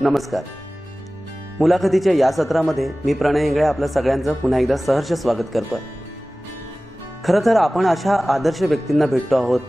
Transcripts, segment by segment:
नमस्कार. मुलाखतीच्या या सत्रामध्ये मी प्रणय इंगळे आपल्या सगळ्यांचं पुन्हा एकदा सहर्ष स्वागत करतोय. खरं तर आपण अशा आदर्श व्यक्तींना भेटतो आहोत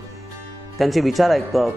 त्यांचे विचार ऐकतो आहोत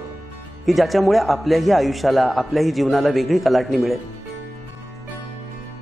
की ज्याच्यामुळे आपल्याही आयुष्याला आपल्याही जीवनाला वेगळी कलाटणी मिळेल.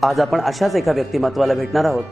आज आपण अशाच एका व्यक्तिमत्वाला भेटणार आहोत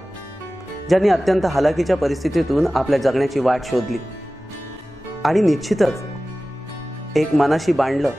ज्यांनी अत्यंत हालाकीच्या परिस्थितीतून आपल्या जगण्याची वाट शोधली. आणि निश्चितच एक मनाशी बांधलं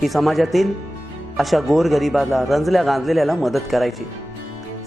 की समाजातील अशा गोरगरिबाला रंजल्या गांजलेल्याला मदत करायची.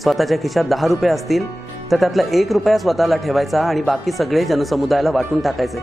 स्वतःच्या खिशात दहा रुपये असतील तर त्यातला एक रुपया स्वतःला ठेवायचा आणि बाकी सगळे जनसमुदायाला वाटून टाकायचे.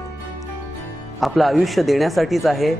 आपलं आयुष्य देण्यासाठीच आहे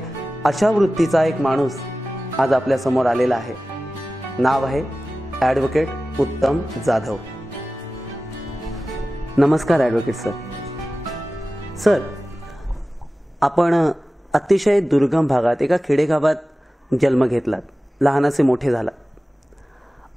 अशा वृत्तीचा एक माणूस आज आपल्यासमोर आलेला आहे. नाव आहे ॲडव्होकेट उत्तम जाधव. नमस्कार ॲडव्होकेट सर. सर आपण अतिशय दुर्गम भागात एका खेडेगावात जन्म घेतलात. लहानाचे मोठे झाला.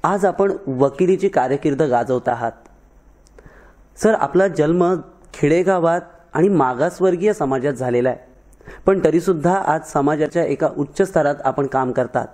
आज आपण वकिलीची कारकिर्द गाजवत आहात. सर आपला जन्म खेडेगावात आणि मागासवर्गीय समाजात झालेला आहे. पण तरीसुद्धा आज समाजाच्या एका उच्च स्तरात आपण काम करतात.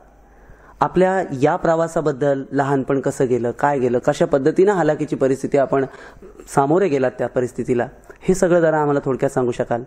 आपल्या या प्रवासाबद्दल लहानपण कसं गेलं काय गेलं कशा पद्धतीनं हालाकीची परिस्थिती आपण सामोरे गेलात त्या परिस्थितीला हे सगळं जरा आम्हाला थोडक्यात सांगू शकाल?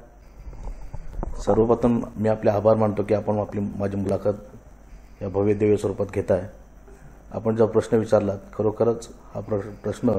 सर्वप्रथम मी आपले आभार मानतो की आपण आपली माझी मुलाखत या भव्य दिव्य स्वरूपात घेत आहे आपण जो प्रश्न विचारलात खरोखरच हा प्र प्रश्न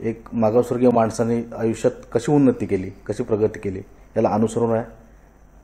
एक मागासवर्गीय माणसाने आयुष्यात कशी उन्नती केली कशी प्रगती केली याला अनुसरून आहे.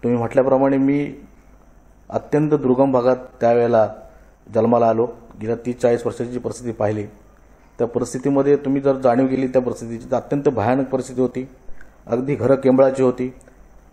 तुम्ही म्हटल्याप्रमाणे मी अत्यंत दुर्गम भागात त्यावेळेला जन्माला आलो. गेल्या तीस चाळीस वर्षाची जी परिस्थिती पाहिली त्या परिस्थितीमध्ये तुम्ही जर जाणीव केली त्या परिस्थितीची तर अत्यंत भयानक परिस्थिती होती. अगदी घरं केंबळाची होती.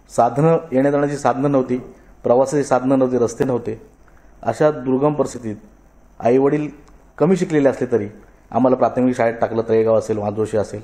साधनं येण्या जाण्याची साधनं नव्हती. प्रवासाची साधनं नव्हती रस्ते नव्हते. अशा दुर्गम परिस्थितीत आईवडील कमी शिकलेले असले तरी आम्हाला प्राथमिक शाळेत टाकलं तळेगाव असेल माधोशी असेल.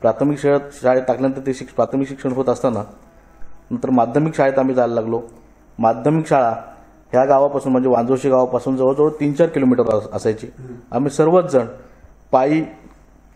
प्राथमिक शाळेत शाळेत टाकल्यानंतर ते शिक्ष प्राथमिक शिक्षण होत असताना नंतर माध्यमिक शाळेत आम्ही जायला लागलो. माध्यमिक शाळा ह्या गावापासून म्हणजे वांजोशी गावापासून जवळजवळ तीन चार किलोमीटर असायची. आम्ही सर्वच जण पायी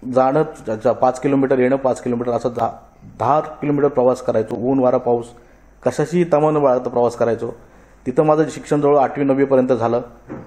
जाणं पाच किलोमीटर येणं पाच किलोमीटर असं दहा दहा किलोमीटर प्रवास करायचो. ऊन वारा पाऊस कशाशीही तमानं बाळगत प्रवास करायचो. तिथं माझं शिक्षण जवळ आठवी नववीपर्यंत झालं.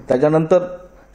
त्याच्यानंतर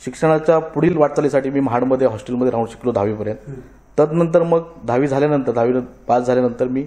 शिक्षणाच्या पुढील वाटचालीसाठी मी महाडमध्ये हॉस्टेलमध्ये राहून शिकलो दहावीपर्यंत. तदनंतर मग दहावी झाल्यानंतर दहावी पास झाल्यानंतर मी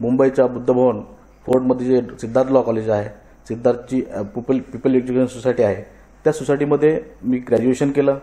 मुंबईच्या बुद्धभवन फोर्टमध्ये जे सिद्धार्थ लॉ कॉलेज आहे सिद्धार्थची पीपल पीपल एज्युकेशन सोसायटी आहे त्या सोसायटीमध्ये मी ग्रॅज्युएशन केलं.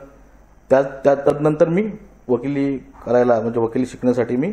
त्या त्या तदनंतर मी वकिली करायला म्हणजे वकिली शिकण्यासाठी मी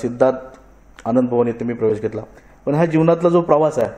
सिद्धार्थ आनंद भवन येथे मी प्रवेश घेतला. पण हा जीवनातला जो प्रवास आहे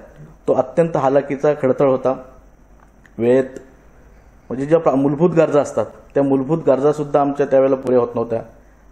तो अत्यंत हालाकीचा खडतळ होता. वेळेत म्हणजे ज्या प्रा- मूलभूत गरजा असतात त्या मूलभूत गरजासुद्धा आमच्या त्यावेळेला पुऱ्या होत नव्हत्या.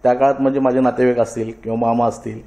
त्या काळात म्हणजे माझे नातेवाईक असतील किंवा मामा असतील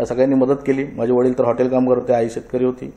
या सगळ्यांनी मदत केली. माझे वडील तर हॉटेल कामगार होते आई शेतकरी होती.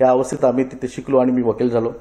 या अवस्थेत आम्ही तिथे शिकलो आणि मी वकील झालो.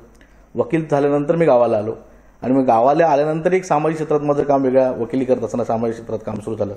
वकील झाल्यानंतर मी गावाला आलो. आणि मग गावाला आल्यानंतर एक सामाजिक क्षेत्रात माझं काम वेगळ्या वकिली करत असताना सामाजिक क्षेत्रात काम सुरू झालं.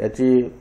याची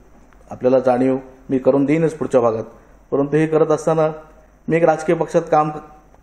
आपल्याला जाणीव मी करून देईनच पुढच्या भागात. परंतु हे करत असताना मी एक राजकीय पक्षात काम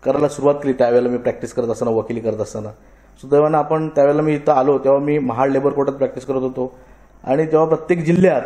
करायला सुरुवात केली त्यावेळेला मी प्रॅक्टिस करत असताना वकिली करत असताना. सुदैवानं आपण त्यावेळेला मी इथं आलो तेव्हा मी महाड लेबर कोर्टात प्रॅक्टिस करत होतो. आणि तेव्हा प्रत्येक जिल्ह्यात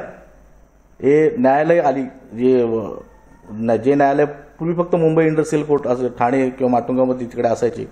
हे न्यायालय आली जे जे न्यायालय पूर्वी फक्त मुंबई इंडस्ट्रियल कोर्ट असं ठाणे किंवा माटुंगामध्ये तिकडे असायची.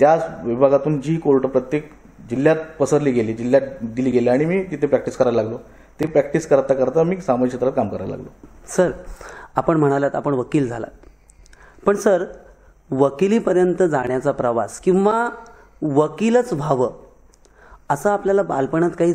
त्या विभागातून जी कोर्ट प्रत्येक जिल्ह्यात पसरली गेली जिल्ह्यात दिली गेली आणि मी तिथे प्रॅक्टिस करायला लागलो. ते प्रॅक्टिस करता करता मी सामाजिक क्षेत्रात काम करायला लागलो. सर आपण म्हणालात आपण वकील झालात. पण सर वकिलीपर्यंत जाण्याचा प्रवास किंवा वकीलच व्हावं असं आपल्याला बालपणात काही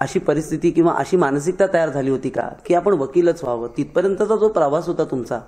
अशी परिस्थिती किंवा अशी मानसिकता तयार झाली होती का? की आपण वकीलच व्हावं? तिथपर्यंतचा जो प्रवास होता तुमचा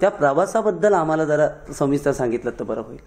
त्या प्रवासाबद्दल आम्हाला जरा सविस्तर सांगितलं तर बरं होईल.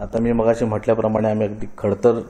आता मी मगाशी म्हटल्याप्रमाणे आम्ही अगदी खडतर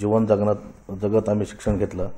जीवन जगण्यात जगत आम्ही शिक्षण घेतलं.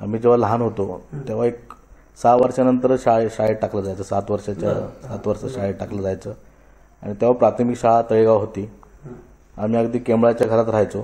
आम्ही जेव्हा लहान होतो तेव्हा एक सहा वर्षानंतर शाळे शाळेत टाकलं जायचं. सात वर्षाच्या सात वर्ष शाळेत टाकलं जायचं. आणि तेव्हा प्राथमिक शाळा तळेगाव होती. आम्ही अगदी केंबळाच्या घरात राहायचो.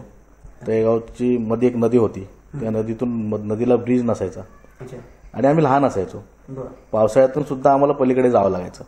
तळेगावची मध्ये एक नदी होती. त्या नदीतून नदीला ब्रिज नसायचा. आणि आम्ही लहान असायचो. पावसाळ्यातून सुद्धा आम्हाला पलीकडे जावं लागायचं.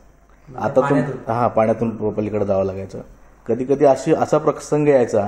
आता तुम हा पाण्यातून पलीकडे जावं लागायचं. कधी कधी अशी असा प्रसंग यायचा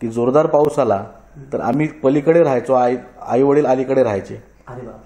की जोरदार पाऊस आला तर आम्ही पलीकडे राहायचो आई आई वडील अलीकडे राहायचे.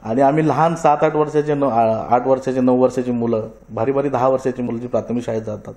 आणि आम्ही लहान सात आठ वर्षाचे न- आ- आठ वर्षाचे नऊ वर्षाची मुलं भारी भारी दहा वर्षाची मुलं जी प्राथमिक शाळेत जातात.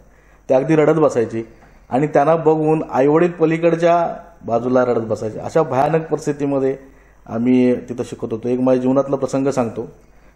ते अगदी रडत बसायची. आणि त्यांना बघून आईवडील पलीकडच्या बाजूला रडत बसायचे. अशा भयानक परिस्थितीमध्ये आम्ही तिथं शिकत होतो. एक माझ्या जीवनातला प्रसंग सांगतो.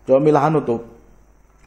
जेव्हा मी लहान होतो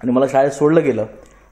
आणि मला शाळेत सोडलं गेलं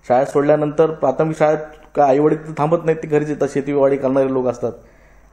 शाळेत सोडल्यानंतर प्राथमिक शाळेत का आईवडील थांबत नाहीत ते घरीच येतात शेतीवाडी करणारे लोक असतात.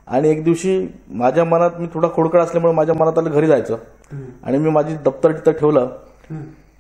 आणि एक दिवशी माझ्या मनात मी थोडा खोडकळ असल्यामुळे माझ्या मनात आलं घरी जायचं. आणि मी माझी दप्तर तिथं ठेवलं.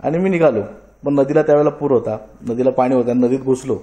आणि मी निघालो. पण नदीला त्यावेळेला पूर होता. नदीला पाणी होतं नदीत घुसलो.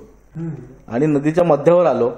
आणि नदीच्या मध्यावर आलो.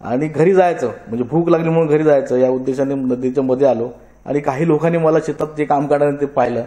आणि घरी जायचं. म्हणजे भूक लागली म्हणून घरी जायचं. या उद्देशाने नदीच्या मध्ये आलो. आणि काही लोकांनी मला शेतात जे काम करणारे ते पाहिलं.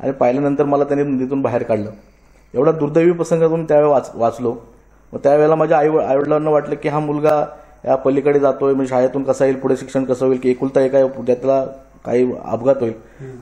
आणि पाहिल्यानंतर मला त्यांनी नदीतून बाहेर काढलं. एवढा दुर्दैवी प्रसंगातून त्यावेळेला वाच वाचलो. मग त्यावेळेला माझ्या आई आईवडिलांना वाटलं की हा मुलगा या पलीकडे जातोय म्हणजे शाळेतून कसा येईल पुढे शिक्षण कसं होईल की एकुलता एका त्यातला काही अपघात होईल.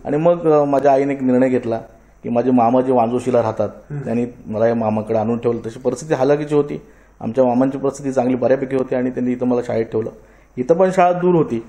आणि मग माझ्या आईने एक निर्णय घेतला की माझे मामा जे वांजोशीला राहतात त्यांनी मला या मामाकडे आणून ठेवलं. तशी परिस्थिती हालाकीची होती. आमच्या मामांची परिस्थिती चांगली बऱ्यापैकी होती आणि त्यांनी इथं मला शाळेत ठेवलं. इथं पण शाळा दूर होती.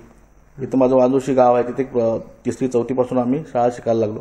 इथं माझं वांजोशी गाव आहे तिथे तिसरी चौथीपासून आम्ही शाळा शिकायला लागलो.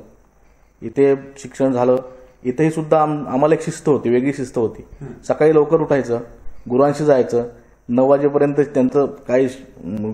इथे शिक्षण झालं. इथेही सुद्धा आम- आम्हाला एक शिस्त होती वेगळी शिस्त होती. सकाळी लवकर उठायचं गुरांशी जायचं नऊ वाजेपर्यंत त्यांचं काही श-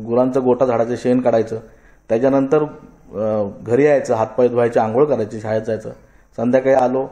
गुरांचं गोठा झाडाचं शेण काढायचं. त्याच्यानंतर घरी यायचं हातपाय धुवायचे आंघोळ करायची शाळेत जायचं. संध्याकाळी आलो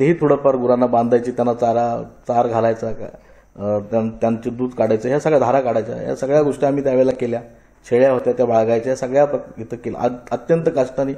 तेही थोडंफार गुरांना बांधायची त्यांना चारा चार घालायचा त्यां- त्यांचे दूध काढायचं ह्या सगळ्या धारा काढायच्या. या सगळ्या गोष्टी आम्ही त्यावेळेला केल्या. शेळ्या होत्या त्या बाळगायच्या या सगळ्या इथं केलं अत्यंत कष्टाने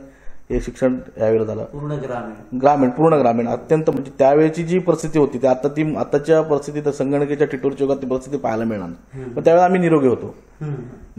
हे शिक्षण यावेळेला झालं. पूर्ण ग्रामीण. ग्रामीण पूर्ण ग्रामीण. अत्यंत म्हणजे त्यावेळेची जी परिस्थिती होती ती आता ती आताच्या परिस्थितीत संगणकीच्या टिटोरच्या युगात ती परिस्थिती पाहायला मिळणार. पण त्यावेळेला आम्ही निरोगी होतो.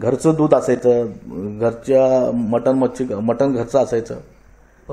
घरचं दूध असायचं घरच्या मटण मच्छी मटण घरचं असायचं.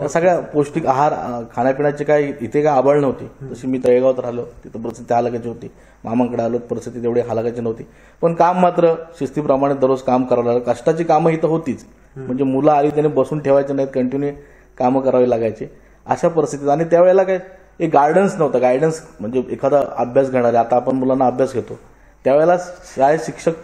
या सगळ्या पौष्टिक आहार खाण्यापिण्याची काय इथे काय आबळ नव्हती. तशी मी तळेगावात राहिलो तिथं परिस्थिती हालाकाची होती. मामांकडे आलो परिस्थिती तेवढी हालाकाची नव्हती. पण काम मात्र शिस्तीप्रमाणे दररोज काम करावं लागलं. कष्टाची कामं इथं होतीच. म्हणजे मुलं आली त्याने बसून ठेवायचे नाहीत कंटिन्यू कामं करावी लागायची. अशा परिस्थितीत. आणि त्यावेळेला काय एक गायडन्स नव्हतं. गायडन्स म्हणजे एखादा अभ्यास घेणारे आता आपण मुलांना अभ्यास घेतो. त्यावेळेला शाळेत शिक्षक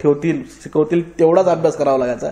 ठेवतील शिकवतील तेवढाच अभ्यास करावा लागायचा.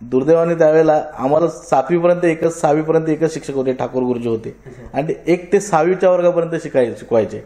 दुर्दैवाने त्यावेळेला आम्हाला सातवीपर्यंत एकच सहावीपर्यंत एकच शिक्षक होते ठाकूर गुरुजी होते. आणि ते एक ते सहावीच्या वर्गापर्यंत शिकाय शिकवायचे.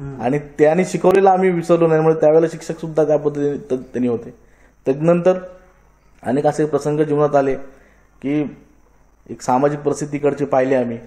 आणि त्यांनी शिकवलेलं आम्ही विसरलो नाही त्यामुळे त्यावेळेला शिक्षक सुद्धा त्या पद्धतीने त्यांनी होते. त्यानंतर अनेक असे प्रसंग जीवनात आले की एक सामाजिक परिस्थितीकडचे पाहिले आम्ही.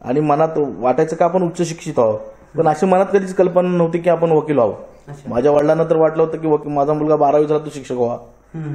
आणि मनात वाटायचं का आपण उच्च शिक्षित आहोत. पण अशी मनात कधीच कल्पना नव्हती की आपण वकील व्हावं माझ्या वडिलांना तर वाटलं होतं की माझा मुलगा बारावी झाला तो शिक्षक व्हावा.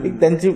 एक त्यांची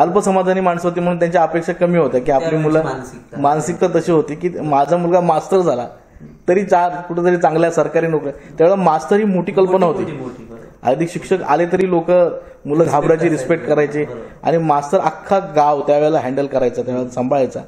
अल्पसमाधानी माणसं होती म्हणून त्यांच्या अपेक्षा कमी होत्या की आपली मुलं मानसिकता. तशी होती की माझा मुलगा मास्टर झाला तरी चार कुठेतरी चांगल्या सरकारी नोकऱ्या त्यावेळेला मास्टर ही मोठी कल्पना होती. अगदी शिक्षक आले तरी लोक मुलं घाबरायची रिस्पेक्ट करायचे आणि मास्तर अख्खा गाव त्यावेळेला हँडल करायचा त्यावेळेला सांभाळायचा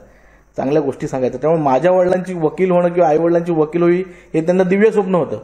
चांगल्या गोष्टी सांगायच्या त्यामुळे माझ्या वडिलांची वकील होणं किंवा आई वडिलांची वकील होई हे त्यांना दिव्य स्वप्न होतं.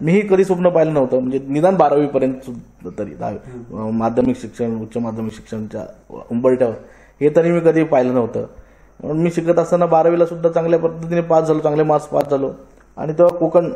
मीही कधी स्वप्न पाहिलं नव्हतं. म्हणजे निदान बारावी पर्यंत तरी दहावी. माध्यमिक शिक्षण उच्च माध्यमिक शिक्षणच्या उंबरट्यावर हे तरी मी कधी पाहिलं नव्हतं. म्हणून मी शिकत असताना बारावीला सुद्धा चांगल्या पद्धतीने पास झालो चांगले मार्क्स पास झालो. आणि तेव्हा कोकण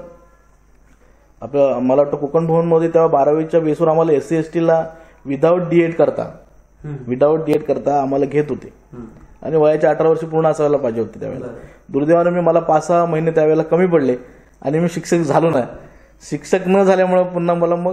आपलं मला वाटतं कोकण भवनमध्ये तेव्हा बारावीच्या बेसवर आम्हाला एस सी एस टीला विदाऊट डीएड करता. विदाऊट डीएड करता आम्हाला घेत होते. आणि वयाच्या अठरा वर्ष पूर्ण असायला पाहिजे होते त्यावेळेला. दुर्दैवाने मी मला पाच सहा महिने त्यावेळेला कमी पडले आणि मी शिक्षक झालो नाही. शिक्षक न झाल्यामुळे पुन्हा मला मग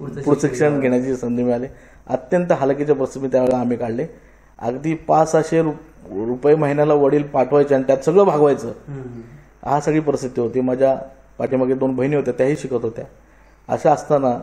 पुढचं शिक्षण घेण्याची संधी मिळाली. अत्यंत हालाकीच्या परिस्थिती त्यावेळेला आम्ही काढले. अगदी पाच सहाशे रुपये महिन्याला वडील पाठवायचे आणि त्यात सगळं भागवायचं. हा सगळी परिस्थिती होती. माझ्या पाठीमागे दोन बहिणी होत्या त्याही शिकत होत्या. अशा असताना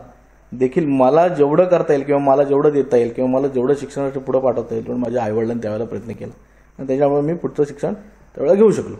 देखील मला जेवढं करता येईल किंवा मला जेवढं देता येईल किंवा मला जेवढं शिक्षणासाठी पुढं पाठवता येईल म्हणून माझ्या आईवडिलांनी त्यावेळेला प्रयत्न केला. आणि त्याच्यामुळे मी पुढचं शिक्षण त्यावेळेला घेऊ शकलो.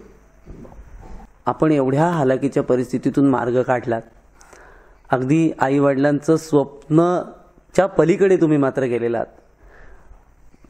आपण एवढ्या हालाकीच्या परिस्थितीतून मार्ग काढलात. अगदी आईवडिलांचं स्वप्नच्या पलीकडे तुम्ही मात्र गेलेलात.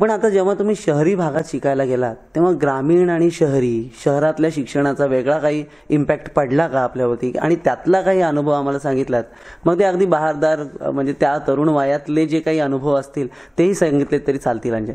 पण आता जेव्हा तुम्ही शहरी भागात शिकायला गेलात तेव्हा ग्रामीण आणि शहरी शहरातल्या शिक्षणाचा वेगळा काही इम्पॅक्ट पडला का आपल्यावरती? आणि त्यातला काही अनुभव आम्हाला सांगितलात. मग ते अगदी बहारदार म्हणजे त्या तरुण वयातले जे काही अनुभव असतील तेही सांगितले तरी चालतील म्हणजे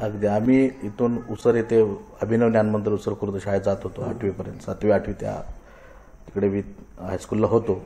अगदी. आम्ही इथून उसर येथे अभिनव ज्ञानमंदिर उसर खुर्द शाळेत जात होतो आठवीपर्यंत सातवी आठवी त्या तिकडे मी हायस्कूलला होतो.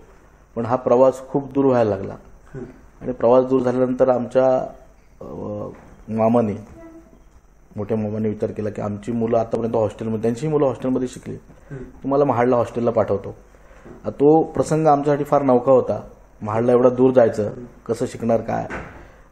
पण हा प्रवास खूप दूर व्हायला लागला. आणि प्रवास दूर झाल्यानंतर आमच्या मामाने मोठ्या मामाने विचार केला की आमची मुलं आतापर्यंत हॉस्टेलमध्ये त्यांची मुलं हॉस्टेलमध्ये शिकली. तुम्हाला महाडला हॉस्टेलला पाठवतो. तो प्रसंग आमच्यासाठी फार नौका होता. महाडला एवढं दूर जायचं कसं शिकणार काय?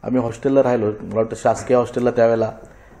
आम्ही हॉस्टेलला राहिलो. मला वाटतं शासकीय हॉस्टेलला त्यावेळेला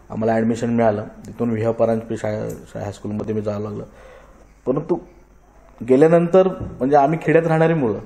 आम्हाला ॲडमिशन मिळालं. तिथून विहा परांजपे शाळा शा- हायस्कूलमध्ये मी जावं लागलं. परंतु गेल्यानंतर म्हणजे आम्ही खेड्यात राहणारी मुलं.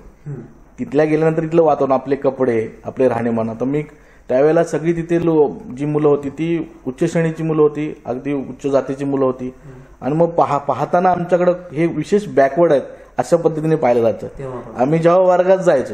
तिथल्या गेल्यानंतर इथलं वातावरण आपले कपडे आपले राहणीमान. आता मी त्यावेळेला सगळी तिथे लो जी मुलं होती ती उच्च श्रेणीची मुलं होती अगदी उच्च जातीची मुलं होती. आणि मग पाहा पाहताना आमच्याकडं हे विशेष बॅकवर्ड आहेत अशा पद्धतीने पाहिलं जातं आम्ही जेव्हा वर्गात जायचो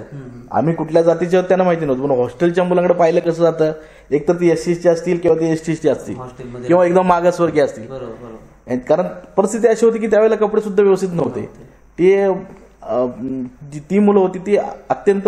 आम्ही कुठल्या जातीचे त्यांना माहिती नव्हतं पण हॉस्टेलच्या मुलांकडे पाहिलं कसं जातं एक तर ती एस ची असतील किंवा ती एस टीची असतील किंवा एकदम मागासवर्गीय असतील. कारण परिस्थिती अशी होती की त्यावेळेला कपडे सुद्धा व्यवस्थित नव्हते. ते ती मुलं होती ती अत्यंत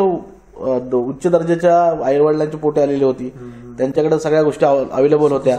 उच्च दर्जाच्या आईवडिलांची पोटे आलेली होती. त्यांच्याकडे सगळ्या गोष्टी अवेलेबल होत्या.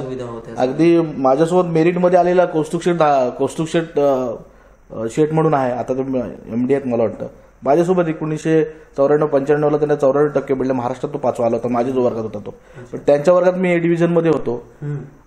अगदी माझ्यासोबत मेरिटमध्ये आलेला कौस्तुभ शेठ अं, शेठ म्हणून आहे. आता ते एम डी आहेत मला वाटतं. माझ्यासोबत एकोणीसशे चौऱ्याण्णव पंच्याण्णवला त्यांना चौऱ्याण्णव टक्के पडले महाराष्ट्रात तो पाचवा आला होता. माझ्या जो वर्गात होता तो. पण त्यांच्या वर्गात मी ए डिव्हिजनमध्ये होतो.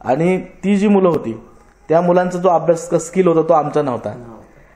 आणि ती जी मुलं होती त्या मुलांचा जो अभ्यास स्किल होता तो आमचा नव्हता.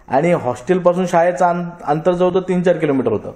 आणि हॉस्टेलपासून शाळेचं अंतर जवळ तीन चार किलोमीटर होतं.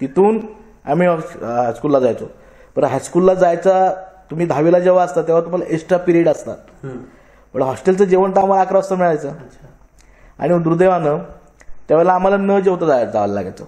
तिथून आम्ही हायस्कूलला जायचो. पण हायस्कूलला जायचा तुम्ही दहावीला जेव्हा असता तेव्हा तुम्हाला एक्स्ट्रा पिरियड असतात. पण हॉस्टेलचं जेवण तर आम्हाला अकरा वाजता मिळायचं. आणि दुर्दैवानं त्यावेळेला आम्हाला न जेवता जाय जावं लागायचं.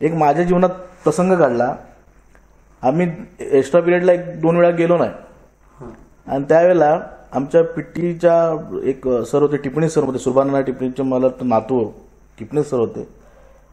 एक माझ्या जीवनात प्रसंग घडला. आम्ही एक्स्ट्रा पिरियडला एक दोन वेळा गेलो नाही. आणि त्यावेळेला आमच्या पिट्टीच्या एक सर होते टिपणी सर होते सुभाना टिपणीचे मला नातू टिपणी सर होते.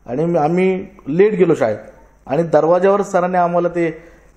आणि आम्ही लेट गेलो शाळेत. आणि दरवाजावर सरांनी आम्हाला ते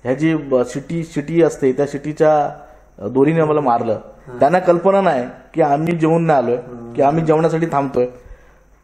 ह्याची शिटी शिटी असते त्या शिटीच्या दोरीने आम्हाला मारलं. त्यांना कल्पना नाही की आम्ही जेवून नाही आलोय की आम्ही जेवणासाठी थांबतोय.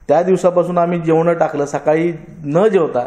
त्या दिवसापासून आम्ही जेवण टाकलं. सकाळी न जेवता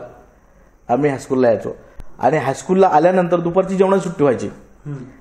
आम्ही हायस्कूलला यायचो. आणि हायस्कूलला आल्यानंतर दुपारची जेवणाची सुट्टी व्हायची.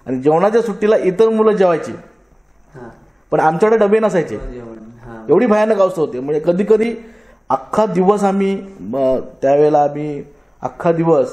आणि जेवणाच्या सुट्टीला इतर मुलं जेवायची. पण आमच्याकडे डबे नसायचे. एवढी भयानक अवस्था होती. म्हणजे कधी कधी अख्खा दिवस आम्ही त्यावेळेला आम्ही अख्खा दिवस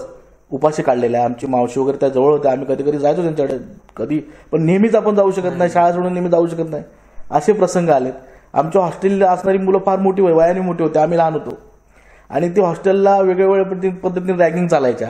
उपाशी काढलेला आहे. आमची मावशी वगैरे त्या जवळ होत्या. आम्ही कधी कधी जायचो त्यांच्याकडे. कधी पण नेहमीच आपण जाऊ शकत नाही. शाळा सोडून नेहमी जाऊ शकत नाही. असे प्रसंग आलेत. आमच्या हॉस्टेलला असणारी मुलं फार मोठी होती वयाने मोठी होती. आम्ही लहान होतो. आणि ते हॉस्टेलला वेगवेगळ्या पद्धती- पद्धतीने रॅगिंग चालायच्या.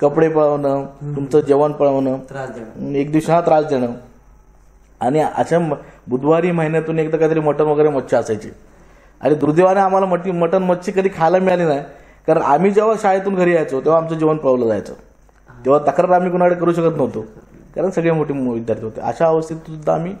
कपडे पळवणं तुमचं जेवण पळवणं एक दिवशी हा त्रास देणं. आणि अशा बुधवारी महिन्यातून एकदा काहीतरी मटण वगैरे मच्छी असायची. आणि दुर्दैवाने आम्हाला मटी मटण मच्छी कधी खायला मिळाली नाही. कारण आम्ही जेव्हा शाळेतून घरी यायचो तेव्हा आमचं जेवण पावलं जायचं. तेव्हा तक्रार आम्ही कुणाकडे करू शकत नव्हतो. कारण सगळे मोठे विद्यार्थी होते. अशा अवस्थेत सुद्धा आम्ही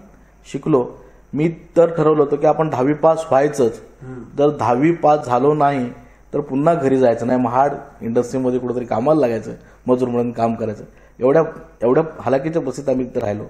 शिकलो. मी तर ठरवलं होतं की आपण दहावी पास व्हायचंच. जर दहावी पास झालो नाही तर पुन्हा घरी जायचं नाही. महाड इंडस्ट्रीमध्ये कुठेतरी कामाला लागायचं मजूर म्हणून काम करायचं. एवढ्या एवढ्या हालाकीच्या बसीत आम्ही तिथे राहिलो.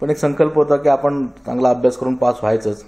पण एक संकल्प होता की आपण चांगला अभ्यास करून पास व्हायचंच.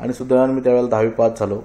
आणि सुदैवाने मी त्यावेळेला दहावी पास झालो.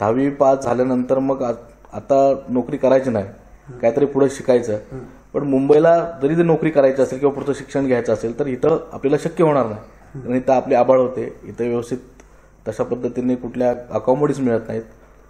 दहावी पास झाल्यानंतर मग आ- आता नोकरी करायची नाही. काहीतरी पुढे शिकायचं. पण मुंबईला जरी ते नोकरी करायची असेल किंवा पुढचं शिक्षण घ्यायचं असेल तर इथं आपल्याला शक्य होणार नाही. कारण इथं आपले आबाळ होते. इथं व्यवस्थित तशा पद्धतीने कुठल्या अकॉमोडीज मिळत नाहीत.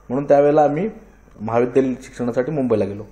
म्हणून त्यावेळेला आम्ही महाविद्यालयीन शिक्षणासाठी मुंबईला गेलो.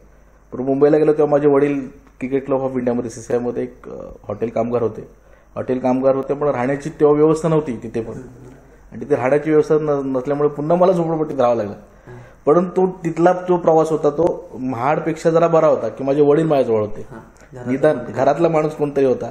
पण मुंबईला गेलो तेव्हा माझे वडील क्रिकेट क्लब ऑफ इंडियामध्ये सी सी आयमध्ये एक हॉटेल कामगार होते. हॉटेल कामगार होते पण राहण्याची तेव्हा व्यवस्था नव्हती तिथे पण. आणि तिथे राहण्याची व्यवस्था नसल्यामुळे पुन्हा मला झोपडपट्टीत राहावं लागलं. परंतु तिथला जो प्रवास होता तो महाडपेक्षा जरा बरा होता की माझे वडील माझ्याजवळ होते. निदान घरातला माणूस कोणतरी होता.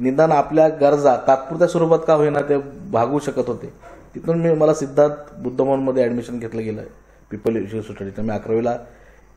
निदान आपल्या गरजा तात्पुरत्या स्वरूपात का होईना ते भागवू शकत होते. तिथून मी मला सिद्धार्थ बुद्ध भवनमध्ये ॲडमिशन घेतलं गेलं. पिपल सोसायटीचं मी अकरावीला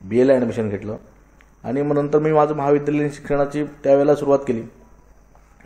बी एला ॲडमिशन घेतलं. आणि मग नंतर मी माझं महाविद्यालयीन शिक्षणाची त्यावेळेला सुरुवात केली.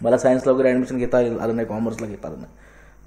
मला सायन्सला वगैरे ॲडमिशन घेता आलं नाही कॉमर्सला घेता आलं नाही.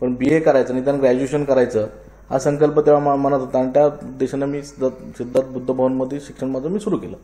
पण बी ए करायचं निदान ग्रॅज्युएशन करायचं हा संकल्प तेव्हा मनात होता. आणि त्या दिशेनं मी सिद्धार्थ बुद्ध भवनमध्ये शिक्षण माझं मी सुरू केलं.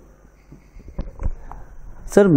सर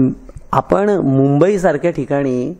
आपण मुंबईसारख्या ठिकाणी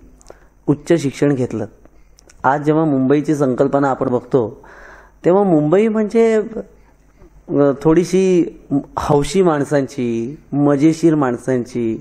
उच्च शिक्षण घेतलं. आज जेव्हा मुंबईची संकल्पना आपण बघतो तेव्हा मुंबई म्हणजे थोडीशी हौशी माणसांची मजेशीर माणसांची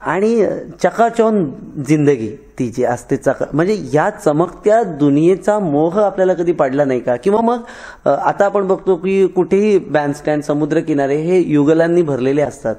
आणि चकाचौन जिंदगी ती जी असते चका म्हणजे या चमकत्या दुनियेचा मोह आपल्याला कधी पडला नाही का? किंवा मग आता आपण बघतो की कुठेही बँडस्टँड समुद्रकिनारे हे युगलांनी भरलेले असतात.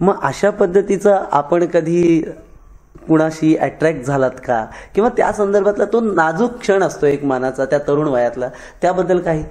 मग अशा पद्धतीचं आपण कधी कुणाशी अट्रॅक्ट झालात का? किंवा त्या संदर्भातला तो नाजूक क्षण असतो एक मानाचा त्या तरुण वयातला. त्याबद्दल काही?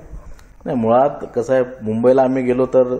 नाही मुळात कसं आहे मुंबईला आम्ही गेलो तर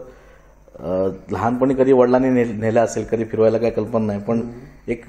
लहानपणी कधी वडिलांनी नेलं असेल कधी फिरवायला काही कल्पना नाही पण एक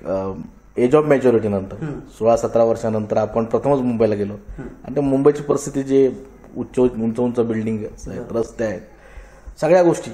एज ऑफ मॅच्युरिटी नंतर सोळा सतरा वर्षानंतर आपण प्रथमच मुंबईला गेलो. आणि त्या मुंबईची परिस्थिती जे उच्च उंच उंच बिल्डिंग आहेत रस्ते आहेत सगळ्या गोष्टी.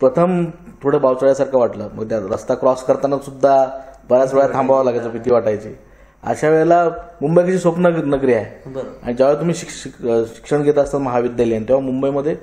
प्रथम थोडं बावचळ्यासारखं वाटलं मग त्या रस्ता क्रॉस करताना सुद्धा बऱ्याच वेळा थांबावं लागायचं भीती वाटायची. अशा वेळेला मुंबई कशी स्वप्न नगरी आहे. आणि ज्यावेळेला तुम्ही शिक्षण घेत असता महाविद्यालयीन तेव्हा मुंबईमध्ये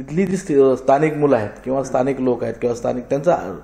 तिथली जी स्थि- स्थानिक मुलं आहेत किंवा स्थानिक लोक आहेत किंवा स्थानिक त्यांचा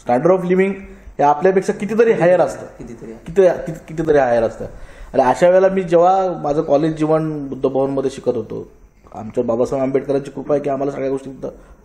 स्टँडर्ड ऑफ लिव्हिंग हे आपल्यापेक्षा कितीतरी हायर असतं. कितीतरी. किती किती- कितीतरी हायर असतं. आणि अशा वेळेला मी जेव्हा माझं कॉलेज जीवन बुद्ध भवनमध्ये शिकत होतो आमच्या बाबासाहेब आंबेडकरांची कृपा आहे की आम्हाला सगळ्या गोष्टी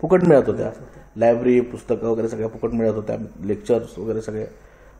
फुकट मिळत होत्या. लायब्ररी पुस्तकं वगैरे सगळ्या फुकट मिळत होत्या. लेक्चर्स वगैरे सगळे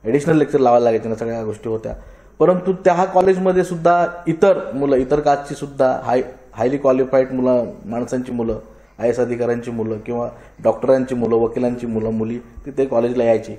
ॲडिशनल लेक्चर लावायला लागायचे ना सगळ्या गोष्टी होत्या. परंतु त्या कॉलेजमध्ये सुद्धा इतर मुलं इतर कास्टची सुद्धा हाय हायली क्वालिफाईड मुलं माणसांची मुलं आय एस अधिकाऱ्यांची मुलं किंवा डॉक्टरांची मुलं वकिलांची मुलं मुली तिथे कॉलेजला यायची.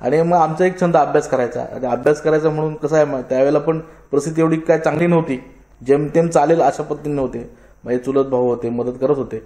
आणि मग आमचा एक छंद अभ्यास करायचा. आणि अभ्यास करायचा म्हणून कसं आहे मग त्यावेळेला पण परिस्थिती एवढी काय चांगली नव्हती. जेमतेम चालेल अशा पद्धतीने नव्हते. माझे चुलत भाऊ होते मदत करत होते.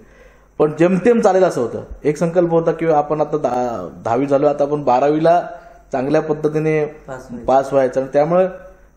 पण जेमतेम चालेल असं होतं. एक संकल्प होता की आपण आता दहा- दहावी झालो आता आपण बारावीला चांगल्या पद्धतीने पास व्हायचं. पास व्हायचं. आणि त्यामुळे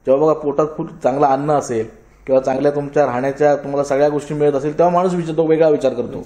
जेव्हा बघा पोटात खूप चांगलं अन्न असेल किंवा चांगल्या तुमच्या राहण्याच्या तुम्हाला सगळ्या गोष्टी मिळत असेल तेव्हा माणूस विचारतो वेगळा विचार करतो.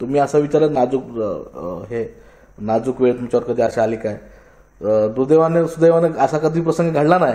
तुम्ही असं विचारत नाजूक हे नाजूक वेळ तुमच्यावर कधी अशी आली काय दुर्दैवाने सुदैवाने असा कधी प्रसंग घडला नाही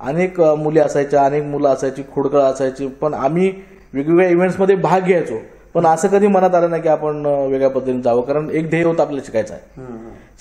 अनेक मुली असायच्या अनेक मुलं असायची खुडकळ असायची पण आम्ही वेगवेगळ्या इव्हेंट्समध्ये भाग घ्यायचो पण असं कधी मनात आलं नाही की आपण वेगळ्या पद्धतीने जावं कारण एक ध्येय होतं आपल्याला शिकायचं आहे.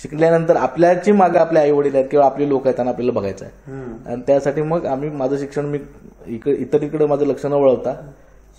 शिकल्यानंतर आपल्याची मागे आपले आई वडील आहेत किंवा आपले लोक आहेत त्यांना आपल्याला बघायचं आहे. आणि त्यासाठी मग आम्ही माझं शिक्षण मी इकडे इतर इकडे माझं लक्ष न वळवता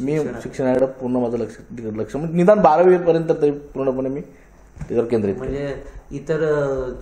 मी शिक्षणाकडे पूर्ण माझं लक्ष लक्ष म्हणजे निदान बारावी पर्यंत तरी पूर्णपणे मी त्याच्यावर केंद्रित. म्हणजे इतर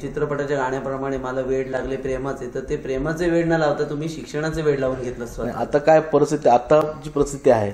चित्रपटाच्या गाण्याप्रमाणे मला वेळ लागले प्रेमाचे तर ते प्रेमाचे वेळ न लावता तुम्ही शिक्षणाचे वेळ लावून घेतलं आता काय परिस्थिती आता जी परिस्थिती आहे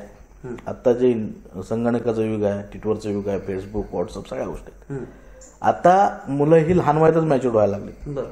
आता जे संगणकाचं युग आहे ट्विटरचं युग आहे फेसबुक व्हॉट्सअप सगळ्या गोष्टी. आता मुलं ही लहान वयातच मॅच्युअर व्हायला लागली.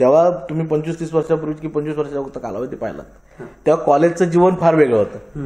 तेव्हा तुम्ही पंचवीस तीस वर्षापूर्वी की पंचवीस वर्षाचा कालावधी पाहिला तेव्हा कॉलेजचं जीवन फार वेगळं होतं.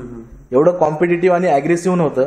एवढं कॉम्पिटेटिव्ह आणि अग्रेसिव्ह नव्हतं.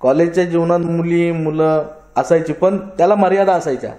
कॉलेजच्या जीवनात मुली मुलं असायची पण त्याला मर्यादा असायच्या.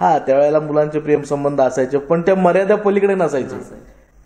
हा त्यावेळेला मुलांचे प्रेमसंबंध असायचे पण त्या मर्यादा पलीकडे नसायचे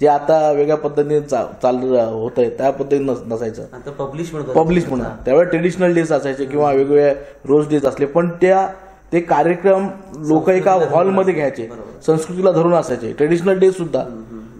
जे आता वेगळ्या पद्धतीने चाल होत आहे त्या पद्धतीने नस- नसायचं. पब्लिश. पब्लिश म्हणून त्यावेळेला ट्रेडिशनल डेज असायचे किंवा वेगवेगळे रोज डेज असले पण त्या ते कार्यक्रम लोक एका हॉलमध्ये घ्यायचे. संस्कृतीला धरून असायचे. ट्रेडिशनल डे सुद्धा.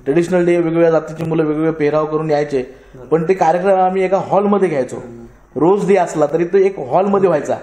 ट्रेडिशनल डे वेगवेगळ्या जातीची मुलं वेगवेगळे पेहराव करून यायचे. पण ते कार्यक्रम आम्ही एका हॉलमध्ये घ्यायचो. रोज डे असला तरी तो एक हॉलमध्ये व्हायचा.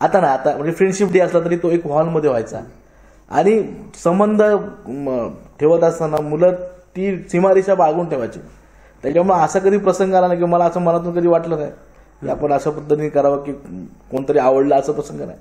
आता ना आता म्हणजे फ्रेंडशिप डे असला तरी तो एक हॉलमध्ये व्हायचा. आणि संबंध ठेवत असताना मुलं ती सीमारेषा बाळगून ठेवायची. त्याच्यामुळे असा कधी प्रसंग आला नाही की मला असं मनातून कधी वाटलं नाही की आपण अशा पद्धतीने करावं की कोणतरी आवडलं असं प्रसंग नाही.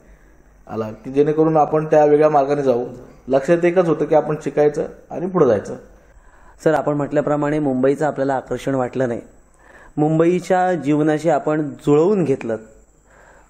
आला की जेणेकरून आपण त्या वेगळ्या मार्गाने जाऊ. लक्षात एकच होतं की आपण शिकायचं आणि पुढे जायचं. सर आपण म्हटल्याप्रमाणे मुंबईचं आपल्याला आकर्षण वाटलं नाही. मुंबईच्या जीवनाशी आपण जुळवून घेतलं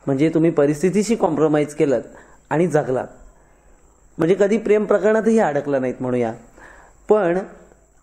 म्हणजे तुम्ही परिस्थितीशी कॉम्प्रोमाइज केलं आणि जगलात. म्हणजे कधी प्रेम प्रकरणातही अडकलं नाहीत म्हणूया. पण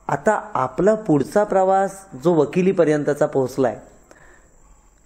आता आपला पुढचा प्रवास जो वकिलीपर्यंतचा पोहोचलाय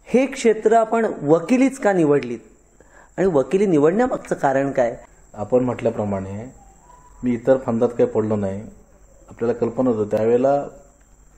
हे क्षेत्र आपण वकिलीच का निवडलीत? आणि वकिली निवडण्यामागचं कारण काय? आपण म्हटल्याप्रमाणे मी इतर फंदात काही पडलो नाही. आपल्याला कल्पना होतं त्यावेळेला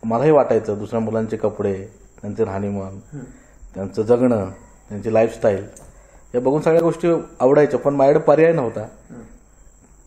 मलाही वाटायचं दुसऱ्या मुलांचे कपडे त्यांचे राहणीमान त्यांचं जगणं त्यांची लाईफस्टाईल हे बघून सगळ्या गोष्टी आवडायच्या पण माझ्याकडे पर्याय नव्हता.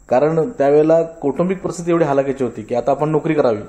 कारण त्यावेळेला कौटुंबिक परिस्थिती एवढी हालाकीची होती की आता आपण नोकरी करावी.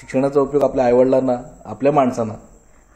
शिक्षणाचा उपयोग आपल्या आईवडिलांना आपल्या माणसांना.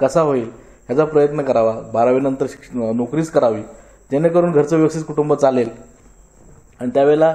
कसा होईल? ह्याचा प्रयत्न करावा. बारावीनंतर शिक्षण नोकरीच करावी. जेणेकरून घरचं व्यवस्थित कुटुंब चालेल. आणि त्यावेळेला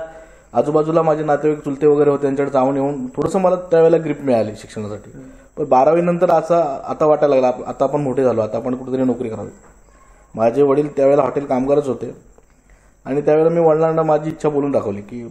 आजूबाजूला माझे नातेवाईक चुलते वगैरे होते त्यांच्याकडे जाऊन येऊन थोडंसं मला त्यावेळेला ग्रीप मिळाली शिक्षणासाठी. पण बारावीनंतर असा आता वाटायला लागला आता आपण मोठे झालो आता आपण कुठेतरी नोकरी करावी. माझे वडील त्यावेळेला हॉटेल कामगारच होते. आणि त्यावेळेला मी वडिलांना माझी इच्छा बोलून दाखवली की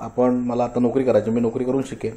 आपण मला आता नोकरी करायची मी नोकरी करून शिकेन.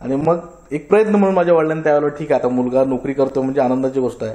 आणि मग एक प्रयत्न म्हणून माझ्या वडिलांनी त्यावेळेला ठीक आहे आता मुलगा नोकरी करतो म्हणजे आनंदाची गोष्ट आहे.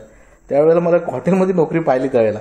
त्यावेळेला मला हॉटेलमध्ये नोकरी पाहिली त्यावेळेला.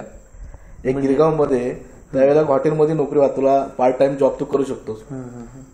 एक गिरगावमध्ये त्यावेळेला हॉटेलमध्ये नोकरी वा तुला पार्ट टाइम जॉब तू करू शकतोस.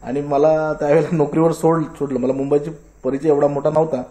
आणि मला त्यावेळेला नोकरीवर सोड सोडलं. मला मुंबईची परिचय एवढा मोठा नव्हता.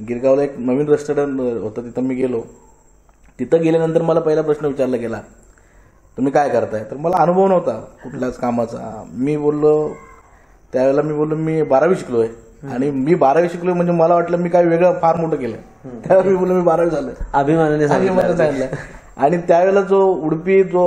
गिरगावला एक नवीन रेस्टॉरंट होतं. तिथं मी गेलो. तिथं गेल्यानंतर मला पहिला प्रश्न विचारला गेला तुम्ही काय करताय? तर मला अनुभव नव्हता कुठल्याच कामाचा. मी बोललो त्यावेळेला मी बोललो मी बारावी शिकलोय. आणि मी बारावी शिकलोय म्हणजे मला वाटलं मी काय वेगळं फार मोठं केलं त्यावेळेला मी बोललो मी बारावी झालोय. अभिमानाने सांगितलं. आणि त्यावेळेला जो उडपी जो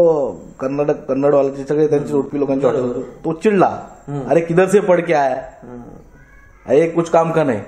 कन्नड कन्नडवाला सगळे त्यांचे उडपी लोकांचे होते तो चिडला. अरे किधर से पड के आया अरे कुछ काम का नाही.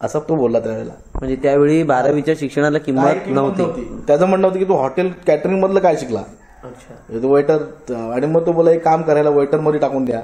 असं तो बोलला त्यावेळेला. म्हणजे त्यावेळी बारावीच्या शिक्षणाला किंमत नव्हती. त्याचं म्हणणं होतं की तू हॉटेल कॅटरिंग मधलं काय शिकला? अच्छा. तो वेटर आणि मग तो बोला एक काम करायला वेटरमध्ये टाकून द्या.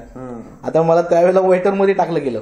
आता मला त्यावेळेला वेटरमध्ये टाकलं गेलं.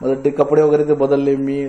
मला ते कपडे वगैरे ते बदलले मी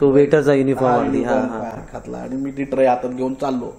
तो वेटरचा युनिफॉर्म अगदी हा हा. घातला आणि मी ती ट्रे हातात घेऊन चाललो.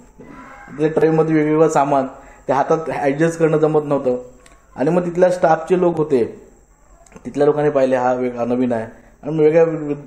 त्या ट्रे मध्ये वेगवेगळं सामान ते हातात ऍडजस्ट करणं जमत नव्हतं. आणि मग तिथल्या स्टाफचे लोक होते. तिथल्या लोकांनी पाहिले हा वेगळा नवीन आहे. आणि वेगळ्या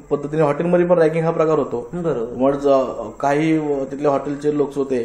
पद्धतीने हॉटेलमध्ये पण रॅगिंग हा प्रकार होतो. बरोबर. काही तिथल्या हॉटेलचे लोक होते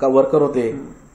का वर्कर होते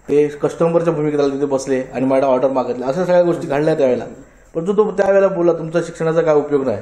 ते कस्टमरच्या भूमिकेत आले तिथे बसले आणि मॅडम ऑर्डर मागितले. अशा सगळ्या गोष्टी घडल्या त्यावेळेला. पण जो तो त्यावेळेला बोला तुमचा शिक्षणाचा काय उपयोग नाही?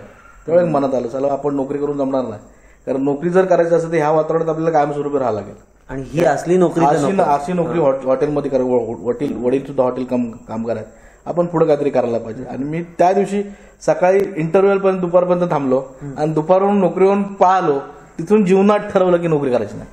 त्यावेळेस मनात आलं चला आपण नोकरी करून जमणार नाही. कारण नोकरी जर करायची असेल तर ह्या वातावरणात आपल्याला कायमस्वरूपी राहावं लागेल. आणि ही असली नोकरी. अशी नोकरी हॉट- हॉटेलमध्ये करा वडील वडील सुद्धा हॉटेल काम कामगार आहेत. आपण पुढे काहीतरी करायला पाहिजे. आणि मी त्या दिवशी सकाळी इंटरव्ह्यू पर्यंत दुपारपर्यंत थांबलो. आणि दुपारहून नोकरीवरून पाहलो तिथून जीवनात ठरवलं की नोकरी करायची नाही.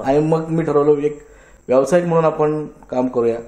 आणि मग मी ठरवलं एक व्यावसायिक म्हणून आपण काम करूया.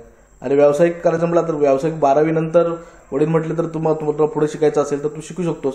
आणि व्यावसायिक करायचं म्हटलं तर व्यावसायिक बारावी नंतर वडील म्हटले तर तुम्हाला तुम्हाला पुढे शिकायचं असेल तर तू शिकू शकतोस.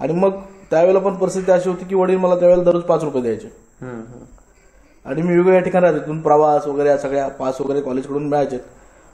आणि मग त्यावेळेला पण परिस्थिती अशी होती की वडील मला त्यावेळेला दररोज पाच रुपये द्यायचे. आणि मी वेगवेगळ्या ठिकाणी राहतो. तिथून प्रवास वगैरे या सगळ्या पास वगैरे कॉलेजकडून मिळायचे.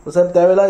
तर सर त्यावेळेला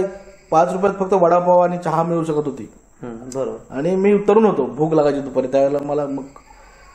पाच रुपयात फक्त वडापाव आणि चहा मिळू शकत होती. बरोबर. आणि मी तरुण होतो. भूक लागायची दुपारी. त्यावेळेला मला मग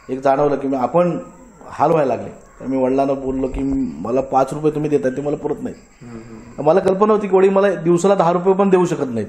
एक जाणवलं की मी आपण हाल व्हायला लागले. तर मी वडिलांना बोललो की मला पाच रुपये तुम्ही देताय ते मला पुरत नाहीत. मला कल्पना होती की वडील मला दिवसाला दहा रुपये पण देऊ शकत नाहीत.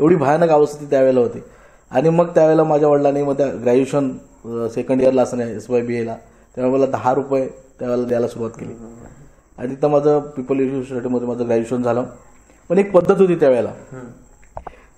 एवढी भयानक अवस्था त्यावेळेला होती. आणि मग त्यावेळेला माझ्या वडिलांनी मग त्या ग्रॅज्युएशन सेकंड इयरला असताना एस वाय बी एला तेव्हा मला दहा रुपये त्यावेळेला द्यायला सुरुवात केली. आणि तिथं माझं पीपल युनिव्हर्सिटीमध्ये माझं ग्रॅज्युएशन झालं. पण एक पद्धत होती त्यावेळेला.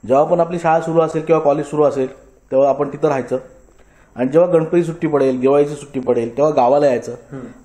जेव्हा पण आपली शाळा सुरू असेल किंवा कॉलेज सुरू असेल तेव्हा आपण तिथं राहायचं. आणि जेव्हा गणपती सुट्टी पडेल दिवाळीची सुट्टी पडेल तेव्हा गावाला यायचं.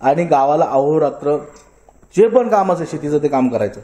आणि गावाला अहोरात्र जे पण काम असेल शेतीचं ते काम करायचं.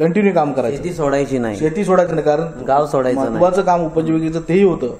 कंटिन्यू काम करायचं. शेती सोडायची नाही. शेती सोडायचं नाही कारण गाव सोडायचं नाही. महत्वाचं काम उपजीविकेचं तेही होतं.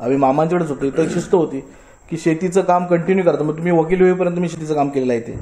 आम्ही मामांच्याकडेच होतो. इथं शिस्त होती की शेतीचं काम कंटिन्यू करतो मग तुम्ही वकील होईपर्यंत मी शेतीचं काम केलेलं आहे ते.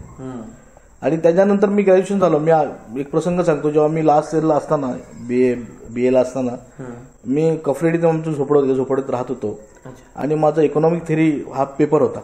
आणि त्याच्यानंतर मी ग्रॅज्युएशन झालो. मी आ- एक प्रसंग सांगतो. जेव्हा मी लास्ट इयरला असताना बी ए बी एला असताना मी कफरेडीत आमचं झोपडत होतो. झोपडत राहत होतो. अच्छा. आणि माझा इकॉनॉमिक थेरी हा पेपर होता.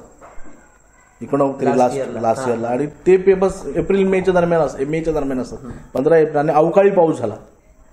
Economic last. लास्ट इयरला आणि ते पेपर्स एप्रिल मेच्या दरम्यान असत मेच्या दरम्यान असतात पंधरा एप्रिल. आणि अवकाळी पाऊस झाला.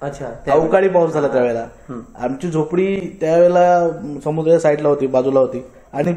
अच्छा अवकाळी पाऊस झाला त्यावेळेला. आमची झोपडी त्यावेळेला समुद्राच्या साईडला होती बाजूला होती. आणि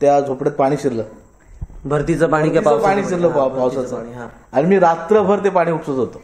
त्या झोपड्यात पाणी शिरलं. भरतीचं पाणी पाणी शिरलं. पावसाचं. आणि मी रात्रभर ते पाणी उपसत होतो.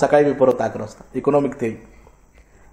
सकाळी पेपर होता अकरा वाजता. इकॉनॉमिक थेरी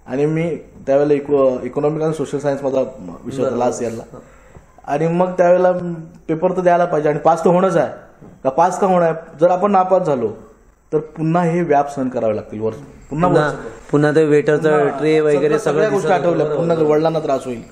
आणि मी त्यावेळेला इको इकॉनॉमिक आणि सोशल सायन्स माझा विषय होता लास्ट इयरला आणि मग त्यावेळेला पेपर तर द्यायला पाहिजे आणि पास तर होणंच आहे. का पास का होणार जर आपण नापास झालो तर पुन्हा हे व्याप सहन करावे लागतील वर्ष पुन्हा पुन्हा ते वेटरचं ट्रे वगैरे सगळ्या सगळं गोष्टी. आठवल्या. पुन्हा वडिलांना त्रास होईल.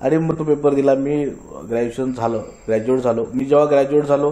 आणि मग तो पेपर दिला मी ग्रॅज्युएशन झालं. ग्रॅज्युएट झालो. मी जेव्हा ग्रॅज्युएट झालो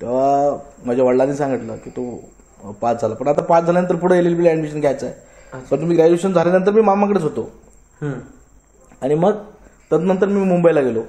तेव्हा माझ्या वडिलांनी सांगितलं की तो पास झाला. पण आता पास झाल्यानंतर पुढे एल एल बीला ऍडमिशन घ्यायचं आहे. पण तुम्ही ग्रॅज्युएशन झाल्यानंतर मी मामाकडेच होतो. आणि मग तदनंतर मी मुंबईला गेलो.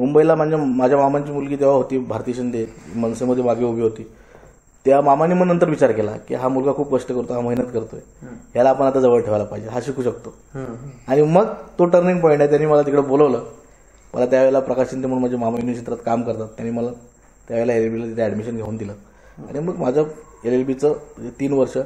मुंबईला म्हणजे माझ्या मामांची मुलगी तेव्हा होती भारती शिंदे. मनसेमध्ये मागे उभी होती. त्या मामाने मग नंतर विचार केला की हा मुलगा खूप कष्ट करतो हा मेहनत करतोय. याला आपण आता जवळ ठेवायला पाहिजे हा शिकू शकतो. आणि मग तो टर्निंग पॉईंट आहे त्यांनी मला तिकडे बोलवलं. मला त्यावेळेला प्रकाश शिंदे म्हणून माझे मामा युनि क्षेत्रात काम करतात त्यांनी मला त्यावेळेला एल एल बीला तिथे ॲडमिशन घेऊन दिलं. आणि मग माझं एल एल बीचं तीन वर्ष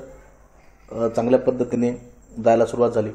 चांगल्या पद्धतीने जायला सुरुवात झाली.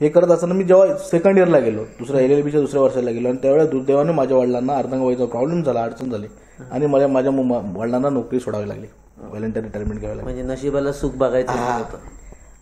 हे करत असताना मी जेव्हा सेकंड इयरला गेलो दुसऱ्या एल एल बीच्या दुसऱ्या वर्षाला गेलो आणि त्यावेळेला दुर्दैवाने माझ्या वडिलांना अर्धांगवाईचा प्रॉब्लेम झाला अडचण झाली. आणि मला माझ्या वडिलांना नोकरी सोडावी लागली. व्हॉलेंटरी रिटायरमेंट घ्यावी लागली. म्हणजे नशिबाला सुख बघायचं होतं.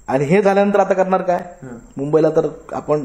आणि हे झाल्यानंतर आता करणार काय? मुंबईला तर आपण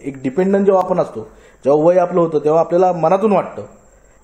एक डिपेंडंट जेव्हा आपण असतो जेव्हा वय आपलं होतं तेव्हा आपल्याला मनातून वाटतं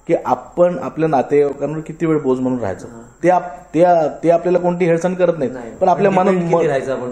की आपण आपल्या नातेवाईकांवर किती वेळ बोज म्हणून राहायचं. ते आप- ते ते आपल्याला कोणती हेळसण करत नाही. पण आपल्या मनात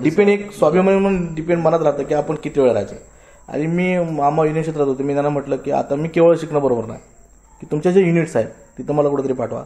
डिपेंड एक स्वाभिमानी म्हणून डिपेंड मनात राहतं की आपण किती वेळ राहायचं. आणि मी मामा युनिट क्षेत्रात होते. मी त्यांना म्हटलं की आता मी केवळ शिकणं बरोबर नाही. की तुमच्या जे युनिट्स आहेत तिथं मला कुठेतरी पाठवा.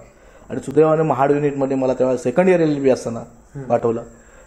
आणि सुदैवाने महाड युनिटमध्ये मला तेव्हा सेकंड इयर एल बी असताना पाठवलं.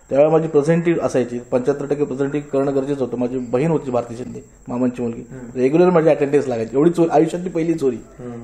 त्यावेळेला माझी प्रेझेंटी असायची. पंच्याहत्तर टक्के प्रेझेंटी करणं गरजेचं होतं. माझी बहीण होती भारती शिंदे मामांची मुलगी. रेग्युलर माझी अटेंडन्स लागायची. एवढी चोरी आयुष्यातली पहिली चोरी.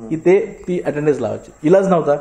की ते ती अटेंडन्स लावायची. इलाज नव्हता.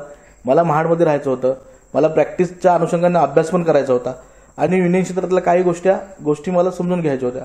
मला महाडमध्ये राहायचं होतं. मला प्रॅक्टिसच्या अनुषंगाने अभ्यास पण करायचा होता. आणि युनियन क्षेत्रातल्या काही गोष्टी गोष्टी मला समजून घ्यायच्या होत्या.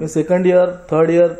मी सेकंड इयर थर्ड इयर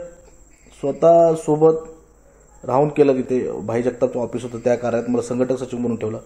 स्वतः सोबत राहून केलं तिथे. भाई जगतापचं ऑफिस होतं. त्या कार्यात मला संघटक सचिव म्हणून ठेवलं.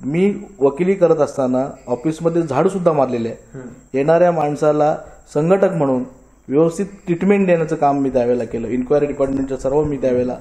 मी वकिली करत असताना ऑफिसमध्ये झाडू सुद्धा मारलेले आहे येणाऱ्या माणसाला संघटक म्हणून व्यवस्थित ट्रीटमेंट देण्याचं काम मी त्यावेळेला केलं. इन्क्वायरी डिपार्टमेंटचं सर्व मी त्यावेळेला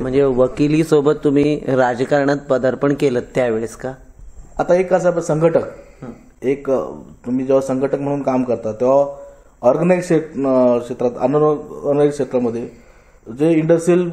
म्हणजे वकिली सोबत तुम्ही राजकारणात पदार्पण केलं त्यावेळेस का? आता एक कसं आहे, संघटक एक तुम्ही जेव्हा संघटक म्हणून काम करता तेव्हा ऑर्गनाईज क्षेत्रात अनऑर्गनाईज क्षेत्रामध्ये जे इंडस्ट्रियल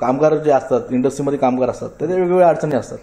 कामगार जे असतात इंडस्ट्रीमध्ये कामगार असतात त्याच्या वेगवेगळ्या अडचणी असतात.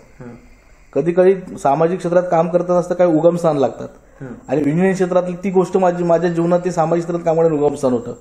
कधी कधी सामाजिक क्षेत्रात काम करत असतं काही उगमस्थान लागतात. आणि युनियन क्षेत्रातली ती गोष्ट माझी माझ्या जीवनात ती सामाजिक क्षेत्रात काम करण्याचं उगमस्थान होतं.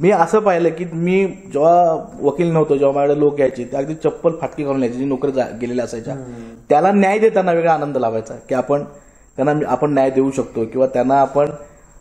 मी असं पाहिलं की मी जेव्हा वकील नव्हतो जेव्हा माझ्याकडे लोक यायचे ते अगदी चप्पल फाटकी घालून यायचे जी नोकरी गेलेल्या असायच्या. त्याला न्याय देताना वेगळा आनंद लावायचा की आपण त्यांना आपण न्याय देऊ शकतो किंवा त्यांना आपण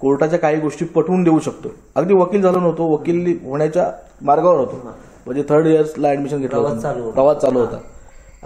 कोर्टाच्या काही गोष्टी पटवून देऊ शकतो. अगदी वकील झालो नव्हतो वकील होण्याच्या मार्गावर होतो. म्हणजे थर्ड इयर्सला ऍडमिशन घेतलं प्रवास. चालू होता.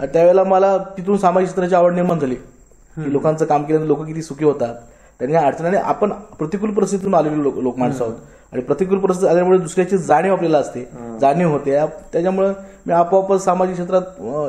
त्यावेळेला मला तिथून सामाजिक क्षेत्राची आवड निर्माण झाली. की लोकांचं काम केल्याने लोक किती सुखी होतात. त्यांनी अडचण आपण प्रतिकूल परिस्थितीतून आलेले लोक लोक माणसं आहोत. आणि प्रतिकूल परिस्थिती आल्यामुळे दुसऱ्याची जाणीव आपल्याला असते. जाणीव होते. त्याच्यामुळे मी आपोआपच सामाजिक क्षेत्रात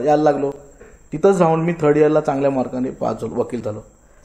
यायला लागलो. तिथंच राहून मी थर्ड इयरला चांगल्या मार्काने पास झालो वकील झालो.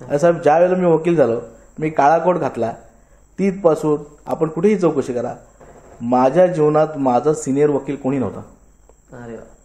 आणि साहेब ज्या वेळेला मी वकील झालो मी काळा कोट घातला. तिथपासून आपण कुठेही चौकशी करा. माझ्या जीवनात माझा सिनियर वकील कोणी नव्हता. अरे.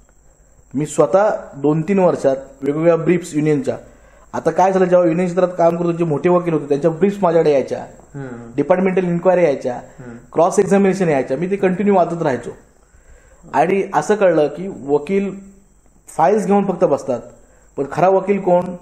मी स्वतः दोन तीन वर्षात वेगवेगळ्या ब्रीफ्स युनियनच्या. आता काय झालं जेव्हा युनियन क्षेत्रात काम करतो जे मोठे वकील होते त्यांच्या ब्रीफ्स माझ्याकडे यायच्या. डिपार्टमेंटल इन्क्वायरी यायच्या. क्रॉस एक्झामिनेशन यायच्या. मी ते कंटिन्यू वाचत राहायचो. आणि असं कळलं की वकील फाईल्स घेऊन फक्त बसतात. पण खरा वकील कोण?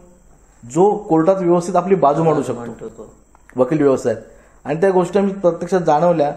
जो कोर्टात व्यवस्थित आपली बाजू मांडू शकतो. वकील व्यवसायात आणि त्या गोष्टी मी प्रत्यक्षात जाणवल्या.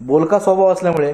बोलका स्वभाव असल्यामुळे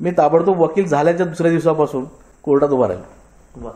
मी ताबडतोब वकील झाल्याच्या दुसऱ्या दिवसापासून कोर्टात उभा राहिलो. वा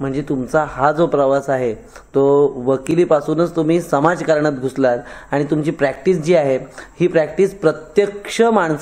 म्हणजे तुमचा हा जो प्रवास आहे तो वकिलीपासूनच तुम्ही समाजकारणात घुसलात आणि तुमची प्रॅक्टिस जी आहे ही प्रॅक्टिस प्रत्यक्ष माणसं